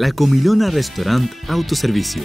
La Comilona Restaurant Autoservicio.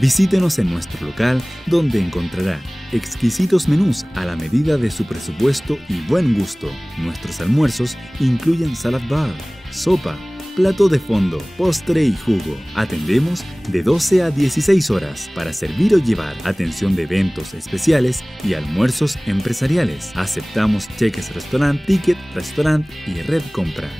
Visítenos en nuestro local donde encontrará exquisitos menús a la medida de su presupuesto y buen gusto. Nuestros almuerzos incluyen salad bar, sopa, plato de fondo, postre y jugo. Atendemos de 12 a 16 horas para servir o llevar atención de eventos especiales y almuerzos empresariales. Aceptamos cheques restaurant, ticket restaurant y red compra.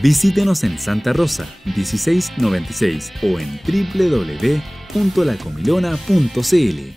Visítenos en Santa Rosa 1696 o en www.lacomilona.cl.